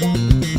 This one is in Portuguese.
Música